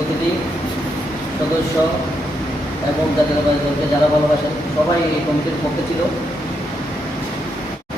প্রতিটি সদস্য এবং জাতীয়তাবাদী দলকে যারা ভালোবাসেন, সবাই এই কমিটির পক্ষে ছিল।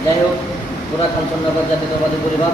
যাই হোক পুরা কাঞ্চননগর জাতীয়তাবাদী পরিবার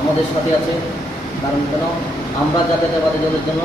আমাদের সাথে আছে। কারণ কেন? আমরা জাতীয়তাবাদী দলের জন্য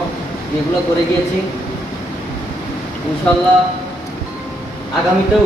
এগুলো করে গিয়েছি। ইনশাল্লাহ আগামীতেও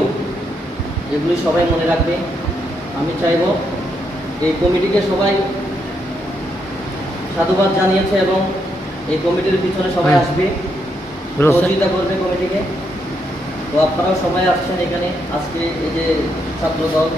এগুলি সবাই মনে রাখবে। আমি চাইব এই কমিটিকে সবাই সাধুবাদ জানিয়েছে এবং এই কমিটির পিছনে সবাই হ্যাঁ। আসবে। সহযোগিতা করবে কমিটিকে। তো আপনারাও সবাই আসছেন এখানে। আজকে এই যে ছাত্র দল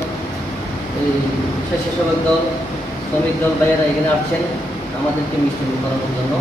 এই স্বেচ্ছাসেবক দল শ্রমিক দল ভাইয়েরা এখানে আসছেন আমাদেরকে মিষ্টি করানোর জন্য।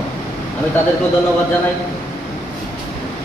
আমি তাদেরকেও ধন্যবাদ জানাই।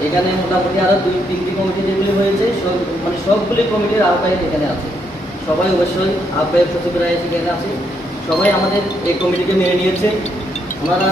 এখানে মোটামুটি আরও দুই তিনটি কমিটি যেগুলি হয়েছে। সব মানে সবগুলি কমিটির আহ্বায়ক এখানে আছে। সবাই অবশ্যই আহ্বায়ক সচিবরা এখানে আছে। সবাই আমাদের এই কমিটিকে মেনে নিয়েছে। ওনারা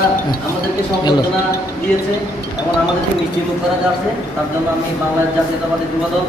আমাদেরকে সম্বর্ধনা দিয়েছে এবং আমাদেরকে মিষ্টি মুখ করা যাচ্ছে। তার জন্য আমি জাতীয়তাবাদী যুবদল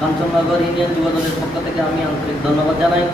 কাঞ্চননগর ইউনিয়ন যুবদলের পক্ষ থেকে আমি আন্তরিক ধন্যবাদ জানাই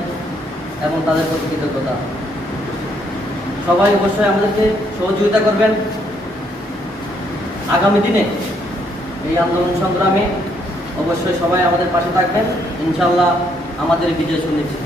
এবং তাদের প্রতি কৃতজ্ঞতা। সবাই অবশ্যই আমাদেরকে সহযোগিতা করবেন। আগামী দিনে এই আন্দোলন সংগ্রামে অবশ্যই সবাই আমাদের পাশে থাকবেন। ইনশাল্লাহ আমাদের বিজয় সুনিশ্চিত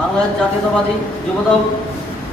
বাংলাদেশ জাতীয়তাবাদী যুবদল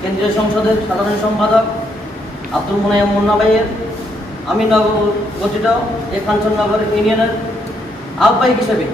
কেন্দ্রীয় সংসদের সাধারণ সম্পাদক আব্দুল মুনাইম মুন্না ভাইয়ের আমি নগর গঠিত এই কাঞ্চননগর ইউনিয়নের আহ্বায়ক হিসেবে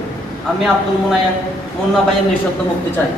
আমি আব্দুল মুনাইম মুন্না ভাইয়ের নিঃশব্দ মুক্তি চাই।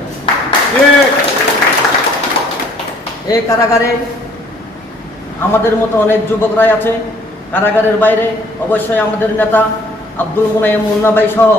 এই কারাগারে আমাদের মতো অনেক যুবকরাই আছে। কারাগারের বাইরে অবশ্যই আমাদের নেতা আব্দুল মুনাইম মুন্না ভাই সহ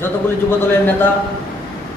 যতগুলি যুবদলের নেতা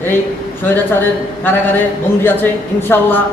এই স্বৈরাচারের কারাগারে বন্দি আছে। ইনশাল্লাহ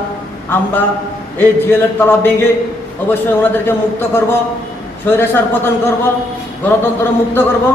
আমরা এই জেলের তলা ভেঙে অবশ্যই ওনাদেরকে মুক্ত করব, স্বৈরাচার পতন করব, গণতন্ত্র মুক্ত করব,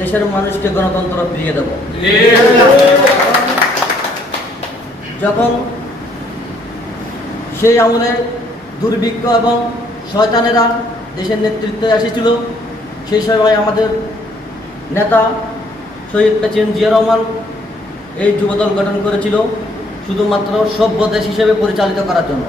দেশের মানুষকে গণতন্ত্র ফিরিয়ে দেব। যখন সেই আমলে দুর্ভিক্ষ এবং শয়তানেরা দেশের নেতৃত্বে এসেছিল, সেই সময় আমাদের নেতা শহীদ প্রেসিডেন্ট জিয়া রহমান এই যুবদল গঠন করেছিল শুধুমাত্র সভ্য দেশ হিসেবে পরিচালিত করার জন্য।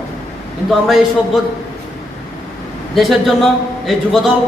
কিন্তু আমরা এই সভ্য দেশের জন্য এই যুবদল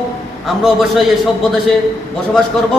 আমরা অবশ্যই এই সভ্য দেশে বসবাস করব।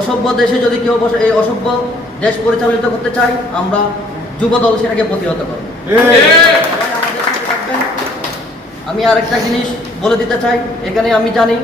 অসভ্য দেশে যদি কেউ এই অসভ্য দেশ পরিচালিত করতে চাই আমরা যুবদল সেটাকে প্রতিহত করব। আমি আরেকটা জিনিস বলে দিতে চাই। এখানে আমি জানি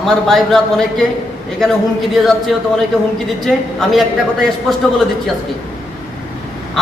আমার ভাই ব্রাত অনেককে এখানে হুমকি দিয়ে যাচ্ছে তো অনেকে হুমকি দিচ্ছে। আমি একটা কথা স্পষ্ট বলে দিচ্ছি আজকে।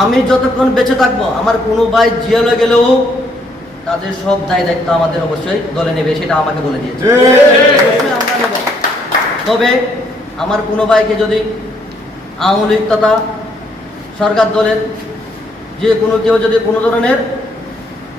আমি যতক্ষণ বেঁচে থাকব আমার কোনো ভাই জেলে গেলেও তাদের সব দায় দায়িত্ব আমাদের অবশ্যই দলে নেবে সেটা আমাকে বলে দিয়েছে। তবে আমার কোনো ভাইকে যদি আওয়ামী লীগ তথা সরকার দলের যে কোনো কেউ যদি কোনো ধরনের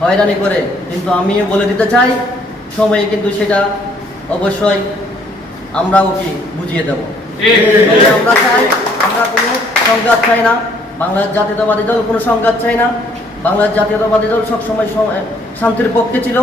হয়রানি করে কিন্তু আমি বলে দিতে চাই সময়ে কিন্তু সেটা অবশ্যই আমরাও ওকে বুঝিয়ে দেব। আমরা চাই আমরা কোনো সংঘাত চাই না। বাংলার জাতীয়তাবাদী দল কোনো সংঘাত চাই না। বাংলার জাতীয়তাবাদী দল সবসময় শান্তির পক্ষে ছিল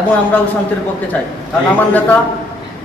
এবং আমরাও শান্তির পক্ষে চাই। কারণ আমার নেতা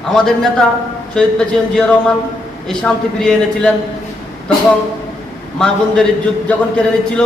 আমাদের নেতা শহীদ প্রেসিডেন্ট জিয়া রহমান এই শান্তি ফিরিয়ে এনেছিলেন। তখন মা বোনদের যুগ যখন কেড়ে নিচ্ছিল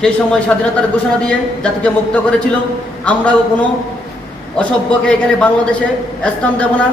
সেই সময় স্বাধীনতার ঘোষণা দিয়ে জাতিকে মুক্ত করেছিল। আমরাও কোনো অসভ্যকে এখানে বাংলাদেশে স্থান দেব না।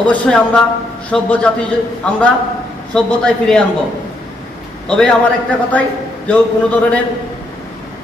অবশ্যই আমরা সভ্য জাতি আমরা সভ্যতায় ফিরিয়ে আনব। তবে আমার একটা কথাই কেউ কোনো ধরনের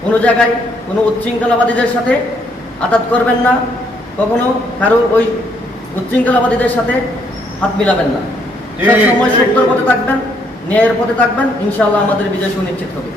কোনো জায়গায় কোনো উচ্ছৃঙ্খলাবাদীদের সাথে আঘাত করবেন না কখনো কারও ওই উচ্ছৃঙ্খলাবাদীদের সাথে হাত মিলাবেন না। সব সময় সত্যর পথে থাকবেন ন্যায়ের পথে থাকবেন ইনশাআল্লাহ আমাদের বিজয় সুনিশ্চিত হবে।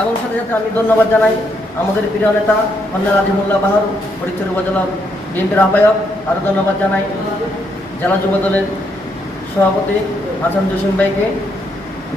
এবং সাথে সাথে আমি ধন্যবাদ জানাই আমাদের প্রিয় নেতা কন্যা রাজিমুল্লাহ বাহার ফরিদপুর উপজেলা বিএনপির আহ্বায়ক আরও ধন্যবাদ জানাই জেলা যুব দলের সভাপতি হাসান জসিম ভাইকে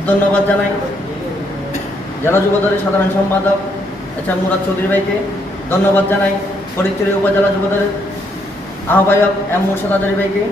ধন্যবাদ জানাই। জেলা যুব দলের সাধারণ সম্পাদক এছাড়া মুরাদ চৌধুরী ভাইকে ধন্যবাদ জানাই। ফরিদপুরের উপজেলা যুব দলের আহ্বায়ক এম মুর্শাদ আজারি ভাইকে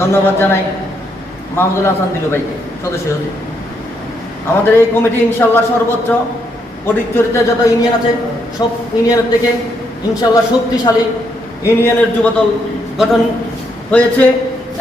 ধন্যবাদ জানাই। মাহমুদুল হাসান দিলু ভাইকে, সদস্য সচিব। আমাদের এই কমিটি ইনশাল্লাহ সর্বোচ্চ পরিচরিত যত ইউনিয়ন আছে, সব ইউনিয়নের থেকে ইনশাল্লাহ শক্তিশালী ইউনিয়নের যুবদল গঠন হয়েছে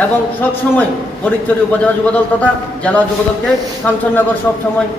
এবং সব সময় পরিচরি উপজেলা যুবদল তথা জেলা যুবদলকে কাঞ্চননগর সব সময়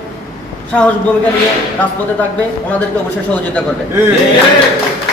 সাহস ভূমিকা নিয়ে রাজপথে থাকবে। ওনাদেরকে অবশ্যই সহযোগিতা করবে।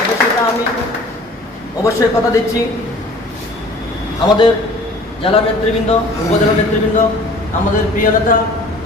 অবশ্যই এটা আমি অবশ্যই কথা দিচ্ছি। আমাদের জেলা নেতৃবৃন্দ উপজেলা নেতৃবৃন্দ আমাদের প্রিয় নেতা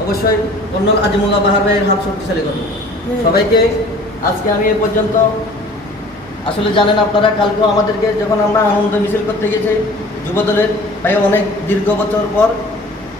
অবশ্যই কর্নল আজিমুল্লাহ বাহার ভাইয়ের হাত শক্তিশালী করবে সবাইকে আজকে আমি এ পর্যন্ত আসলে জানেন আপনারা কালকেও আমাদেরকে যখন আমরা আনন্দ মিছিল করতে গেছি যুবদলের প্রায় অনেক দীর্ঘ বছর পর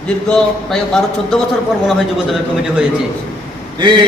দীর্ঘ প্রায় বারো চোদ্দ বছর পর মনে হয় যুবদলের কমিটি হয়েছে।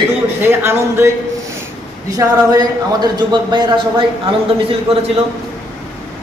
কিন্তু সেই আনন্দে দিশাহারা হয়ে আমাদের যুবক ভাইয়েরা সবাই আনন্দ মিছিল করেছিল।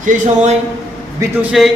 সেই সময় বিটু সেই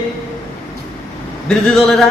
বিরোধী দলেরা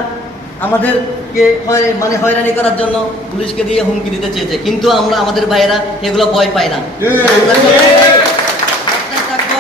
আমাদেরকে হয়- মানে হয়রানি করার জন্য পুলিশকে দিয়ে হুমকি দিতে চেয়েছে। কিন্তু আমরা আমাদের ভাইয়েরা এগুলো ভয় পাই না আমরা সবাই রাস্তায় থাকব।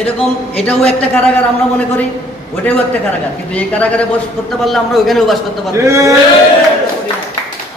এরকম এটাও একটা কারাগার আমরা মনে করি ওটাও একটা কারাগার। কিন্তু এই কারাগারে বস করতে পারলে আমরা ওখানেও বাস করতে পারব।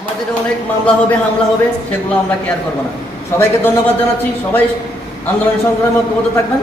আমাদের অনেক মামলা হবে হামলা হবে সেগুলো আমরা কেয়ার করব না। সবাইকে ধন্যবাদ জানাচ্ছি। সবাই আন্দোলন সংগ্রামে ঐক্যবদ্ধ থাকবেন।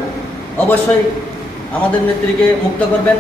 অবশ্যই আমাদের নেত্রীকে মুক্ত করবেন।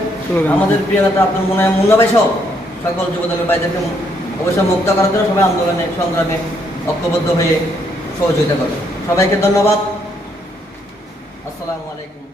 আমাদের প্রিয় নেতা আব্দুল মোনায় মুন্না ভাই সহ সকল যুবদলের ভাইদেরকে অবশ্যই মুক্ত করার জন্য সবাই আন্দোলনে সংগ্রামে ঐক্যবদ্ধ হয়ে সহযোগিতা করবেন। সবাইকে ধন্যবাদ। আসসালামু আলাইকুম।